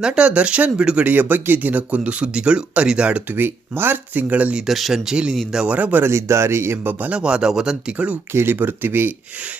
ನಟ ದರ್ಶನ್ ಬಿಡುಗಡೆಯ ಬಗ್ಗೆ ದಿನಕ್ಕೊಂದು ಸುದ್ದಿಗಳು ಅರಿದಾಡುತ್ತಿವೆ ಮಾರ್ಚ್ ತಿಂಗಳಲ್ಲಿ ದರ್ಶನ್ ಜೈಲಿನಿಂದ ಹೊರಬರಲಿದ್ದಾರೆ ಎಂಬ ಬಲವಾದ ವದಂತಿಗಳು ಕೇಳಿಬರುತ್ತಿವೆ.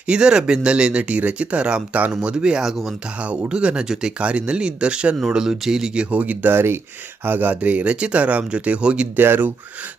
ಇದರ ಬೆನ್ನಲ್ಲೇ ನಟಿ ರಚಿತಾ ರಾಮ್ ತಾನು ಮದುವೆ ಆಗುವಂತಹ ಹುಡುಗನ ಜೊತೆ ಕಾರಿನಲ್ಲಿ ದರ್ಶನ್ ನೋಡಲು ಜೈಲಿಗೆ ಹೋಗಿದ್ದಾರೆ. ಹಾಗಾದರೆ ರಚಿತಾ ರಾಮ್ ಜೊತೆ ಹೋಗಿದ್ದಾರು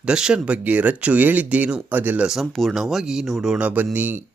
ದರ್ಶನ್ ಬಗ್ಗೆ ರಚ್ಚು ಹೇಳಿದ್ದೇನು? ಅದೆಲ್ಲ ಸಂಪೂರ್ಣವಾಗಿ ನೋಡೋಣ ಬನ್ನಿ.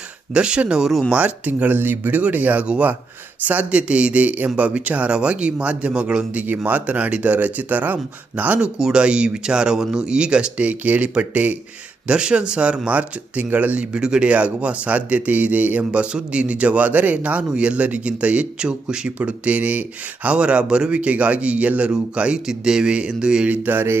ದರ್ಶನ್ ಅವರು ಮಾರ್ಚ್ ತಿಂಗಳಲ್ಲಿ ಬಿಡುಗಡೆಯಾಗುವ ಸಾಧ್ಯತೆ ಇದೆ ಎಂಬ ವಿಚಾರವಾಗಿ ಮಾಧ್ಯಮಗಳೊಂದಿಗೆ ಮಾತನಾಡಿದ ರಚಿತಾರಾಮ್, ನಾನು ಕೂಡ ಈ ವಿಚಾರವನ್ನು ಈಗಷ್ಟೇ ಕೇಳಿಪಟ್ಟೆ. ದರ್ಶನ್ ಸರ್ ಮಾರ್ಚ್ ತಿಂಗಳಲ್ಲಿ ಬಿಡುಗಡೆಯಾಗುವ ಸಾಧ್ಯತೆ ಇದೆ ಎಂಬ ಸುದ್ದಿ ನಿಜವಾದರೆ ನಾನು ಎಲ್ಲರಿಗಿಂತ ಹೆಚ್ಚು ಖುಷಿಪಡುತ್ತೇನೆ ಅವರ ಬರುವಿಕೆಗಾಗಿ ಎಲ್ಲರೂ ಕಾಯುತ್ತಿದ್ದೇವೆ ಎಂದು ಹೇಳಿದ್ದಾರೆ.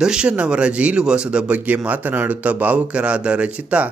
ದರ್ಶನ್ ಅವರ ಜೈಲುವಾಸದ ಬಗ್ಗೆ ಮಾತನಾಡುತ್ತಾ ಭಾವುಕರಾದ ರಚಿತಾ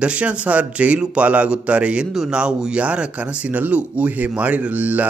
ದರ್ಶನ್ ಸಾರ್ ಜೈಲು ಪಾಲಾಗುತ್ತಾರೆ ಎಂದು ನಾವು ಯಾರ ಕನಸಿನಲ್ಲೂ ಊಹೆ ಮಾಡಿರಲಿಲ್ಲ.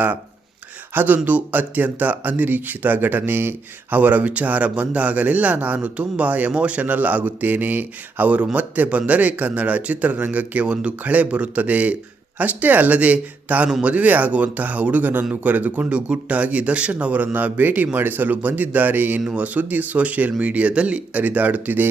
ಅದೊಂದು ಅತ್ಯಂತ ಅನಿರೀಕ್ಷಿತ ಘಟನೆ. ಅವರ ವಿಚಾರ ಬಂದಾಗಲೆಲ್ಲ ನಾನು ತುಂಬ ಎಮೋಷನಲ್ ಆಗುತ್ತೇನೆ. ಅವರು ಮತ್ತೆ ಬಂದರೆ ಕನ್ನಡ ಚಿತ್ರರಂಗಕ್ಕೆ ಒಂದು ಕಳೆ ಬರುತ್ತದೆ. ಅಷ್ಟೇ ಅಲ್ಲದೆ ತಾನು ಮದುವೆ ಆಗುವಂತಹ ಹುಡುಗನನ್ನು ಕರೆದುಕೊಂಡು ಗುಟ್ಟಾಗಿ ದರ್ಶನ್ ಅವರನ್ನು ಭೇಟಿ ಮಾಡಿಸಲು ಬಂದಿದ್ದಾರೆ ಎನ್ನುವ ಸುದ್ದಿ ಸೋಷಿಯಲ್ ಮೀಡಿಯಾದಲ್ಲಿ ಹರಿದಾಡುತ್ತಿದೆ.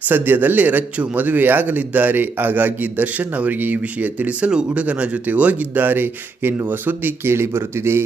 ಸದ್ಯದಲ್ಲೇ ರಚ್ಚು ಮದುವೆಯಾಗಲಿದ್ದಾರೆ. ಹಾಗಾಗಿ ದರ್ಶನ್ ಅವರಿಗೆ ಈ ವಿಷಯ ತಿಳಿಸಲು ಹುಡುಗನ ಜೊತೆ ಹೋಗಿದ್ದಾರೆ ಎನ್ನುವ ಸುದ್ದಿ ಕೇಳಿ ಬರುತ್ತಿದೆ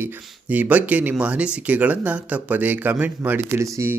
ಈ ಬಗ್ಗೆ ನಿಮ್ಮ ಅನಿಸಿಕೆಗಳನ್ನು ತಪ್ಪದೆ ಕಮೆಂಟ್ ಮಾಡಿ ತಿಳಿಸಿ.